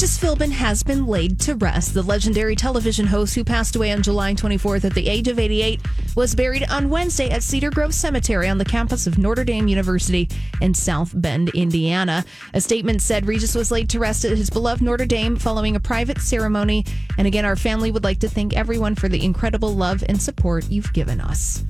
Regis Philbin has been laid to rest. The legendary television host who passed away on July 24th at the age of 88 was buried on Wednesday at Cedar Grove Cemetery on the campus of Notre Dame University in South Bend, Indiana. A statement said Regis was laid to rest at his beloved Notre Dame following a private ceremony. And again, our family would like to thank everyone for the incredible love and support you've given us.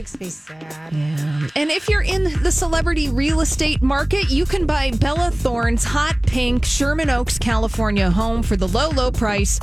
Makes me sad. Yeah. And if you're in the celebrity real estate market, you can buy Bella Thorne's hot pink Sherman Oaks, California home for the low, low price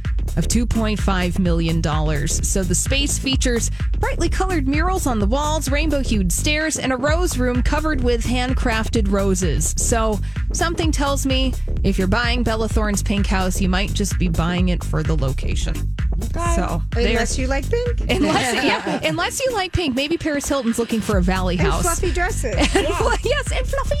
of $2.5 million. So the space features brightly colored murals on the walls, rainbow hued stairs, and a rose room covered with handcrafted roses. So something tells me if you're buying Bella Thorne's pink house, you might just be buying it for the location. Okay. So unless you like pink, unless yeah, unless you like pink, maybe Paris Hilton's looking for a valley and house, fluffy dresses. And, yeah. yes, and fluffy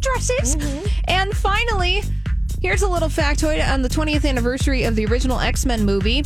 dresses. Mm-hmm. And finally, Here's a little factoid on the 20th anniversary of the original X Men movie.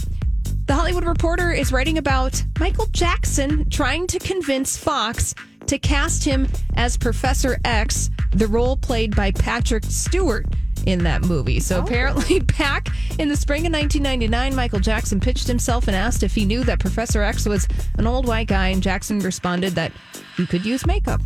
The Hollywood Reporter is writing about Michael Jackson trying to convince Fox to cast him as Professor X, the role played by Patrick Stewart in that movie. So oh. apparently, back in the spring of 1999, Michael Jackson pitched himself and asked if he knew that Professor X was an old white guy, and Jackson responded that he could use makeup.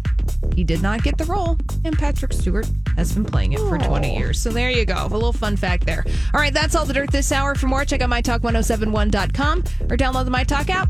He did not get the role, and Patrick Stewart has been playing it for 20 years. So there you go. A little fun fact there. All right, that's all the dirt this hour. For more, check out mytalk1071.com or download the MyTalk app.